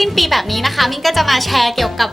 สิ้นปีแบบนี้นะคะ มิ้นก็จะมาแชร์เกี่ยวกับ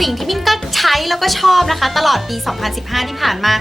สิ่งที่มิ้นก็ใช้แล้วก็ชอบนะคะ ตลอดปี 2015 ที่ผ่านมา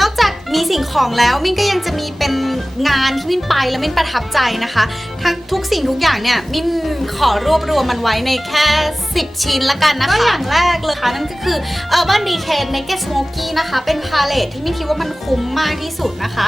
นอกจากมีสิ่งของแล้วมิ้นก็ยังจะมีเป็นงานที่มิ้นไปแล้วมิ้นประทับใจนะคะทั้งทุกสิ่งทุกอย่างเนี่ยมิ้นขอรวบรวมมันไว้ในแค่ 10 ชิ้นละกันนะคะก็อย่างแรกเลยค่ะนั่นก็คือ Urban Decay Naked Smoky นะคะ เป็นพาเลตที่มิ้นคิดว่ามันคุ้มมากที่สุดนะคะ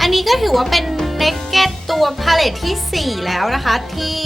อันนี้ก็ถือว่าเป็น Naked ตัวพาเลตทีสี่ 4 แล้วนะคะที่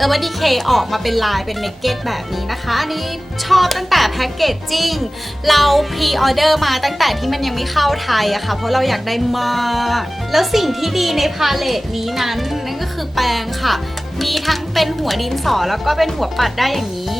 เออร์บันดีเคออกมาเป็นลายเป็นเนกเก็ตแบบนี้นะคะ อันนี้ชอบตั้งแต่แพ็กเกจจิ้งเราพรีออเดอร์มาตั้งแต่ที่มันยังไม่เข้าไทยอะค่ะ เพราะเราอยากได้มาก แล้วสิ่งที่ดีในพาเลตนี้นั้น นั่นก็คือแปรงค่ะ มีทั้งเป็นหัวดินสอแล้วก็เป็นหัวปัดได้อย่างนี้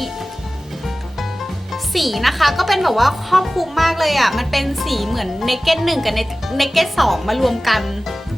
สีนะคะก็เป็นแบบว่าครอบคลุมมากเลยอะ่ะ มันเป็นสีเหมือนเนกเก็ตหนึ่งกับเนกเก็ตสองมารวมกัน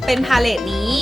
เป็นพาเลตนี้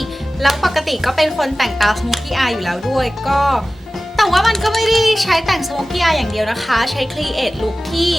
แล้วปกติก็เป็นคนแต่งตาสโมกี้อายอยู่แล้วด้วยก็ แต่ว่ามันก็ไม่ได้ใช้แต่งสโมกี้อายอย่างเดียวนะคะ ใช้ create look ที่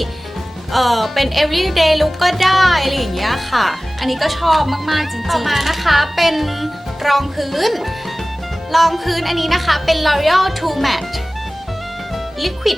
เออเป็น everyday look ก็ได้อะไรอย่างเงี้ยค่ะ อันนี้ก็ชอบมากๆจริงๆ ต่อมานะคะเป็นรองพื้น รองพื้นอันนี้นะคะเป็น L'Oreal True Matte Liquid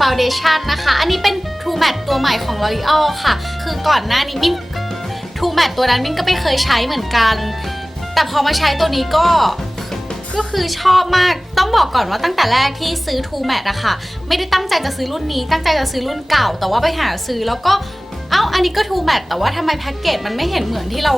Foundation นะคะ อันนี้เป็น True Matte ตัวใหม่ของ L'Oreal ค่ะ คือก่อนหน้านี้มิ้น True Matte ตัวนั้นมิ้นก็ไม่เคยใช้เหมือนกัน แต่พอมาใช้ตัวนี้ก็ก็คือชอบมากต้องบอกก่อนว่าตั้งแต่แรกที่ซื้อ True Matte อะค่ะ ไม่ได้ตั้งใจจะซื้อรุ่นนี้ ตั้งใจจะซื้อรุ่นเก่า แต่ว่าไปหาซื้อแล้วก็เอ้าอันนี้ก็ True Matte แต่ว่าทำไมแพ็กเกจมันไม่เห็นเหมือนที่เรา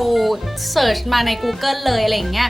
เสิร์ชมาใน Google เลยอะไรเงี้ย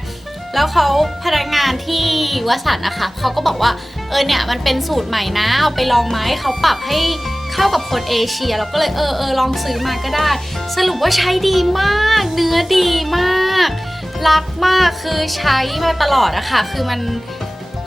แล้วเขาพนักงานที่วสันต์นะคะเขาก็บอกว่าเออเนี่ยมันเป็นสูตรใหม่นะเอาไปลองไหมเขาปรับให้ เข้ากับคนเอเชีย เราก็เลยเออเออลองซื้อมาก็ได้ สรุปว่าใช้ดีมาก เนื้อดีมาก รักมากคือใช้มาตลอดอะค่ะ คือมัน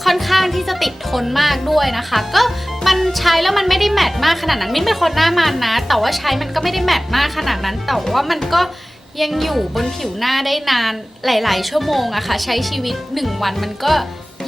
ค่อนข้างที่จะติดทนมากด้วยนะคะ ก็มันใช้แล้วมันไม่ได้แมทมากขนาดนั้นไม่เป็นคนหน้ามันนะ แต่ว่าใช้มันก็ไม่ได้แมทมากขนาดนั้น แต่ว่ามันก็ยังอยู่บนผิวหน้าได้นานหลาย ๆ ชั่วโมงอะค่ะ ใช้ชีวิต 1 วันมันก็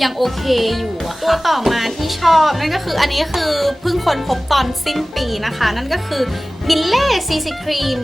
ยังโอเคอยู่อะค่ะตัวต่อมาที่ชอบนั่นก็คืออันนี้คือเพิ่งคนพบตอนสิ้นปีนะคะ นั่นก็คือมิลเล่ซีซีครีม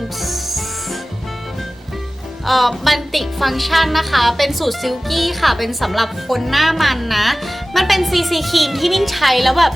เอ่อมันติฟังก์ชันนะคะ เป็นสูตรซิลกี้ค่ะ เป็นสำหรับคนหน้ามันนะ มันเป็น CC ครีมที่มิ้นใช้แล้วแบบ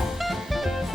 โห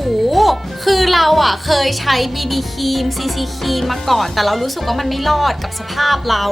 คือเราอะเคยใช้ BB ครีม CC ครีมมาก่อน แต่เรารู้สึกว่ามันไม่รอดกับสภาพเรา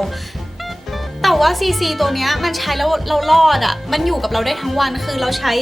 แต่ว่า CC ตัวเนี้ยมันใช้แล้วเรารอดอะมันอยู่กับเราได้ทั้งวันคือเราใช้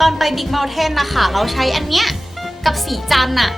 ตอนไป Big Mountain นะคะ เราใช้อันเนี้ยกับสีจันทร์อะ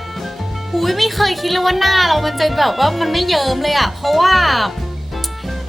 หูยไม่เคยคิดเลยว่าหน้าเรามันจะแบบว่ามันไม่เยิ้มเลยอะเพราะว่า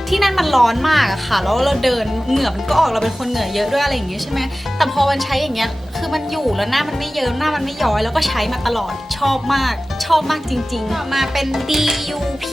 ที่นั่นมันร้อนมากอะค่ะ แล้วเราเดินเหงื่อมันก็ออกเราเป็นคนเหงื่อเยอะด้วยอะไรอย่างเงี้ยใช่ไหมแต่พอมันใช้อย่างเงี้ย คือมันอยู่แล้วหน้ามันไม่เยิ้มหน้ามันไม่ย้อยแล้วก็ใช้มาตลอดชอบมากชอบมากจริงๆต่อมาเป็น DUP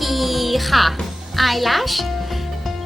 ค่ะ eyelash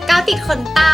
กาวติดขนตา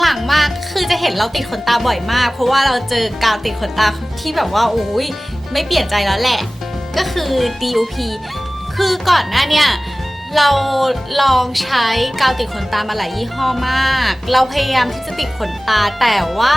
หลังๆมากคือจะเห็นเราติดขนตาบ่อยมาก เพราะว่าเราเจอกาวติดขนตาที่แบบว่าโอ้ยไม่เปลี่ยนใจแล้วแหละ ก็คือ DUP คือก่อนหน้าเนี่ย เราลองใช้กาวติดขนตามาหลายยี่ห้อมาก เราพยายามที่จะติดขนตา แต่ว่า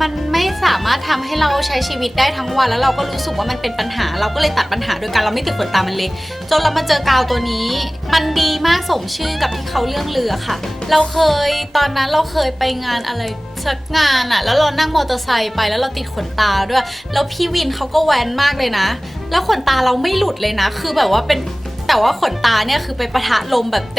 มันไม่สามารถทำให้เราใช้ชีวิตได้ทั้งวัน แล้วเราก็รู้สึกว่ามันเป็นปัญหา เราก็เลยตัดปัญหาโดยการเราไม่ติดขนตามันเลย จนเรามาเจอกาวตัวนี้ มันดีมากสมชื่อกับที่เขาเรื่องเรือค่ะ เราเคยตอนนั้นเราเคยไปงานอะไรสักงานอะแล้วเรานั่งมอเตอร์ไซค์ไปแล้วเราติดขนตาด้วย แล้วพี่วินเขาก็แวนมากเลยนะ แล้วขนตาเราไม่หลุดเลยนะ คือแบบว่าเป็น แต่ว่าขนตาเนี่ยคือไปประทะลมแบบเ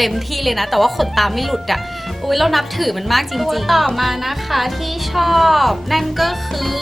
ต็มที่เลยนะ แต่ว่าขนตาไม่หลุดอะ่ะอุ้ยเรานับถือมันมากจริงๆ ต่อมานะคะที่ชอบนั่นก็คือ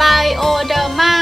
Bioderma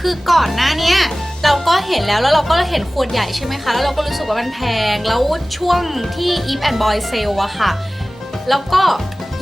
คือก่อนหน้านี้เราก็เห็นแล้วแล้วเราก็เห็นขวดใหญ่ใช่ไหมคะ แล้วเราก็รู้สึกว่ามันแพง แล้วช่วงที่ Eve and Boy เซลอะค่ะ แล้วก็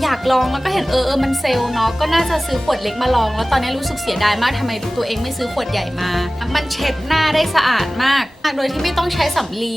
อยากลองแล้วก็เห็นเออเออมันเซลล์เนาะก็น่าจะซื้อขวดเล็กมาลอง แล้วตอนนี้รู้สึกเสียดายมากทำไมตัวเองไม่ซื้อขวดใหญ่มา มันเช็ดหน้าได้สะอาดมาก โดยที่ไม่ต้องใช้สำลี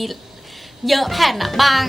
เยอะแผ่นอะบาง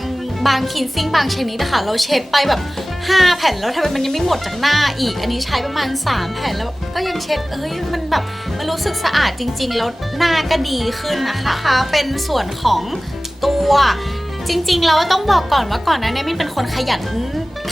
บางคินซิ่งบางชนิดอะคะเราเช็ดไปแบบ 5 แผ่นแล้วทำไมมันยังไม่หมดจากหน้าอีก อันนี้ใช้ประมาณ 3 แผ่นแล้วก็ยังเช็ดเอ้ยมันแบบมันรู้สึกสะอาดจริง ๆ แล้วหน้าก็ดีขึ้นนะคะเป็นส่วนของตัวจริง ๆ แล้วต้องบอกก่อนว่าก่อนนั้นเนี่ยไม่เป็นคนขยัน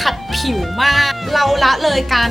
ขัดผิวมาก เราละเลยการ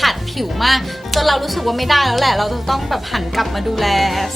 ขัดผิวมากจนเรารู้สึกว่าไม่ได้แล้วแหละ เราจะต้องแบบหันกลับมาดูแล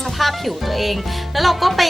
สภาพผิวตัวเอง แล้วเราก็ไป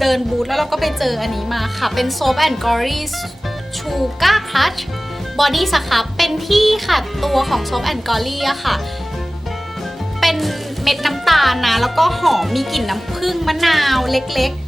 เดินบูธแล้วเราก็ไปเจออันนี้มาค่ะ เป็น Soap and Glory Sugar Crush Body Scrub เป็นที่ขัดตัวของ Soap and Glory อะค่ะ เป็นเม็ดน้ำตาลนะ แล้วก็หอมมีกลิ่นน้ำผึ้งมะนาวเล็กๆ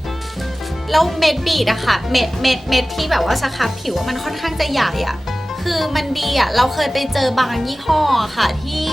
แล้วเม็ดบีดอะค่ะ เม็ดเม็ดเม็ดที่แบบว่าสครับผิวมันค่อนข้างจะใหญ่อะคือมันดีอะเราเคยไปเจอบางยี่ห้อค่ะที่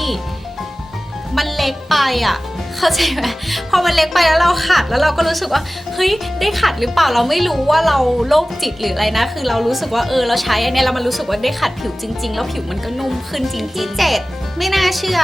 มันเล็กไปอะเข้าใจไหมพอมันเล็กไปแล้วเราขัดแล้วเราก็รู้สึกว่าเฮ้ยได้ขัดหรือเปล่าเราไม่รู้ว่าเราโรคจิตหรืออะไรนะ คือเรารู้สึกว่าเออเราใช้อันเนี้ยแล้วมันรู้สึกว่าได้ขัดผิวจริง ๆ แล้วผิวมันก็นุ่มขึ้นจริงๆเจ็ด ไม่น่าเชื่อ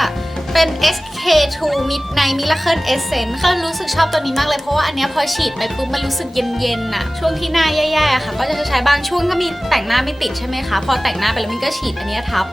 เป็น SK2 Midnight Miracle Essence ก็รู้สึกชอบตัวนี้มากเลย เพราะว่าอันนี้พอฉีดไปปุ๊บมันรู้สึกเย็นๆน่ะ ช่วงที่หน้าแย่ๆค่ะ ก็จะใช้บางช่วงก็มีแต่งหน้าไม่ติดใช่ไหมคะ พอแต่งหน้าไปแล้วมันก็ฉีดอันนี้ทับ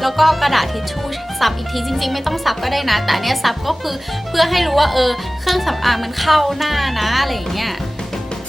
แล้วก็กระดาษทิชชู่ซับอีกทีจริงๆ ไม่ต้องซับก็ได้นะ แต่อันนี้ซับก็คือเพื่อให้รู้ว่าเออเครื่องสำอางมันเข้าหน้านะอะไรอย่างเงี้ย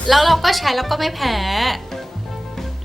แล้วเราก็ใช้แล้วก็ไม่แพ้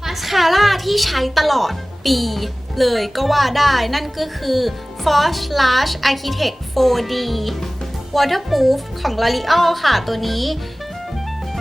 มาสคาร่าที่ใช้ตลอด ปีเลยก็ว่าได้นั่นก็คือ Forge Large Architect 4D Waterproof ของ L'Oreal ค่ะตัวนี้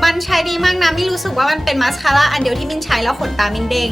มันใช้ดีมากนะมินรู้สึกว่ามันเป็นมาสคาร่าอันเดียวที่มินใช้แล้วขนตามินเด้ง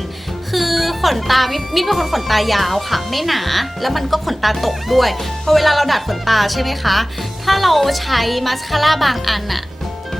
คือขนตามินมินเป็นคนขนตายาวค่ะ ไม่หนา แล้วมันก็ขนตาตกด้วยพอเวลาเราดัดขนตาใช่ไหมคะ ถ้าเราใช้มาสคาร่าบางอันอะ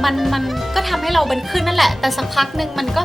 มันมันก็ทำให้เราเป็นขึ้นนั่นแหละ แต่สักพักหนึ่งมันก็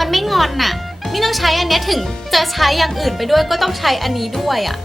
มันไม่งอนน่ะ นี่ต้องใช้อันเนี้ยถึงจะใช้อย่างอื่นไปด้วยก็ต้องใช้อันนี้ด้วยอะ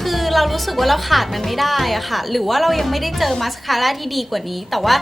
คือเรารู้สึกว่าเราขาดมันไม่ได้อะค่ะ หรือว่าเรายังไม่ได้เจอมาสคาร่าที่ดีกว่านี้ แต่ว่า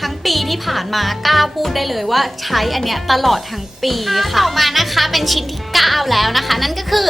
ทั้งปีที่ผ่านมากล้าพูดได้เลยว่าใช้อันเนี้ยตลอดทั้งปีค่ะต่อมานะคะเป็นชิ้นที่ 9 แล้วนะคะ นั่นก็คือ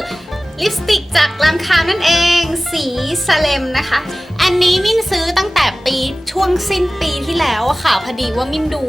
ลิปสติกจากลำคานั่นเอง สีสเลมนะคะ อันนี้มินซื้อตั้งแต่ปีช่วงสิ้นปีที่แล้วอะค่ะพอดีว่ามินดู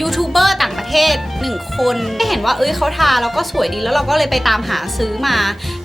ยูทูบเบอร์ต่างประเทศหนึ่งคนได้เห็นว่าเอ้ยเขาทาแล้วก็สวยดีแล้วเราก็เลยไปตามหาซื้อมา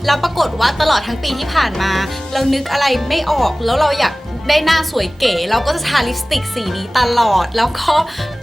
แล้วปรากฏว่าตลอดทั้งปีที่ผ่านมา เรานึกอะไรไม่ออกแล้วเราอยากได้หน้าสวยเก๋ เราก็จะทาลิปสติกสีนี้ตลอด แล้วก็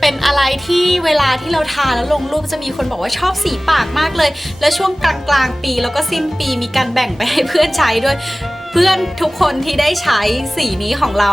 เป็นอะไรที่เวลาที่เราทาแล้วลงรูปจะมีคนบอกว่าชอบสีปากมากเลย แล้วช่วงกลางกลางๆปีแล้วก็สิ้นปีมีการแบ่งไปให้เพื่อนใช้ด้วย เพื่อนทุกคนที่ได้ใช้สีนี้ของเรา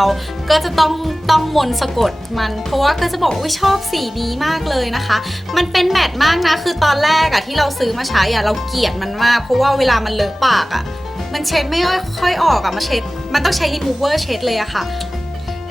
ก็จะต้องต้องมนต์สะกดมัน เพราะว่าก็จะบอกอุ้ยชอบสีนี้มากเลยนะคะ มันเป็นแมทมากนะ คือตอนแรกอะที่เราซื้อมาใช้อะเราเกลียดมันมาก เพราะว่าเวลามันเลอะปากอะมันเช็ดไม่ค่อยออกอะมาเช็ดมันต้องใช้ remover เช็ดเลยอะค่ะ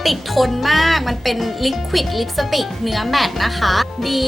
ติดทนมาก มันเป็นลิควิดลิปสติกเนื้อแมตนะคะ ดี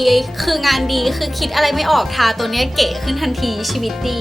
คืองานดี คือคิดอะไรไม่ออกทาตัวนี้เก๋ขึ้นทันทีชีวิตดี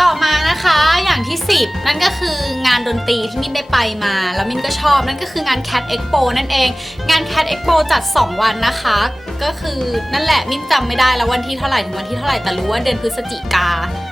ต่อมานะคะอย่างที่ 10 นั่นก็คืองานดนตรีที่มินได้ไปมา แล้วมินก็ชอบนั่นก็คืองาน Cat Expo นั่นเอง งาน Cat Expo จัด 2 วันนะคะ ก็คือนั่นแหละมินจำไม่ได้แล้ววันที่เท่าไหร่ถึงวันที่เท่าไหร่แต่รู้ว่าเดือนพฤศจิกาน่า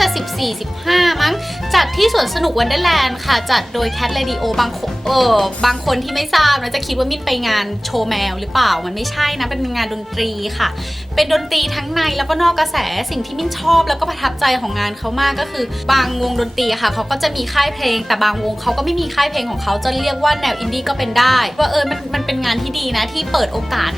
จะ 14 15 มั้ง จัดที่สวนสนุกวันเดอร์แลนด์ค่ะ จัดโดย Cat Radio บางคนเออบางคนที่ไม่ทราบนะจะคิดว่ามินไปงานโชว์แมวหรือเปล่า มันไม่ใช่นะ เป็นงานดนตรีค่ะ เป็นดนตรีทั้งในแล้วก็นอกกระแส สิ่งที่มินชอบแล้วก็ประทับใจของงานเขามากก็คือ บางวงดนตรีค่ะเขาก็จะมีค่ายเพลง แต่บางวงเขาก็ไม่มีค่ายเพลงของเขาจะเรียกว่าแนวอินดี้ก็เป็นได้ ว่าเออมันมันเป็นงานที่ดีนะที่เปิดโอกาส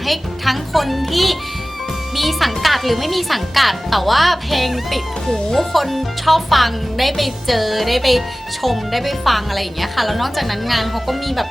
ให้ทั้งคนที่ มีสังกัดหรือไม่มีสังกัด แต่ว่าเพลงติดหูคนชอบฟังได้ไปเจอได้ไปชมได้ไปฟังอะไรอย่างเงี้ยค่ะ แล้วนอกจากนั้นงานเขาก็มีแบบ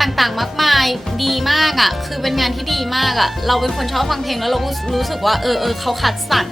ต่างๆ มากมายดีมากอะ่ะ คือเป็นงานที่ดีมากอะ่ะ เราเป็นคนชอบฟังเพลงแล้วเราก็รู้สึกว่าเออเออเขาคัดสรร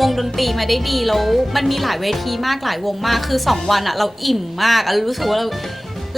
วงดนตรีมาได้ดีแล้วมันมีหลายเวทีมากหลายวงมากคือ 2 วันอะ่ะ เราอิ่มมากอะรู้สึกว่าเรา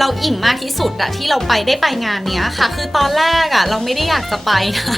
เราอิ่มมากที่สุดอะที่เราไปได้ไปงานเนี้ยค่ะ คือตอนแรกอะเราไม่ได้อยากจะไปนะ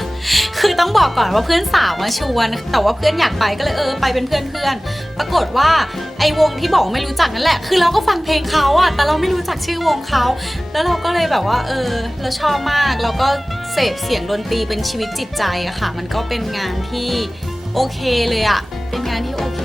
คือต้องบอกก่อนว่าเพื่อนสาวมาชวน แต่ว่าเพื่อนอยากไปก็เลยเออไปเป็นเพื่อนเพื่อนปรากฏว่าไอ้วงที่บอกไม่รู้จักนั่นแหละ คือเราก็ฟังเพลงเขาอะแต่เราไม่รู้จักชื่อวงเขาแล้วเราก็เลยแบบว่า เออ เราชอบมากเราก็เสพเสียงดนตรีเป็นชีวิตจิตใจอะค่ะ มันก็เป็นงานที่โอเคเลยอะเป็นงานที่โอเค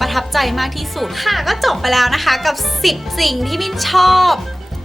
ประทับใจมากที่สุดค่ะก็จบไปแล้วนะคะกับ 10 สิ่งที่มินชอบ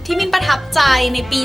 ที่มินประทับใจในปี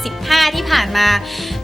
2015 ที่ผ่านมา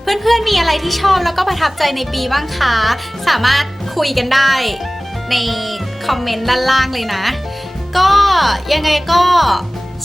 เพื่อนๆ มีอะไรที่ชอบแล้วก็ประทับใจในปีบ้างคะ สามารถคุยกันได้ในคอมเมนต์ด้านล่างเลยนะ ก็ยังไงก็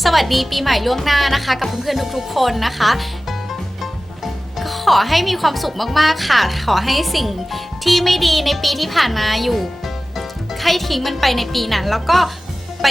สวัสดีปีใหม่ล่วงหน้านะคะ กับเพื่อนๆ ทุกๆ คนนะคะก็ขอให้มีความสุขมากๆ ค่ะ ขอให้สิ่งที่ไม่ดีในปีที่ผ่านมาอยู่ ให้ทิ้งมันไปในปีนั้น แล้วก็ไป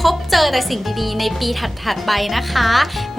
พบเจอแต่สิ่งดีๆ ในปีถัดๆไปนะคะ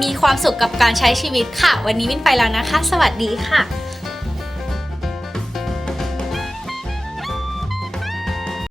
มีความสุขกับการใช้ชีวิตค่ะ วันนี้วินไปแล้วนะคะ สวัสดีค่ะ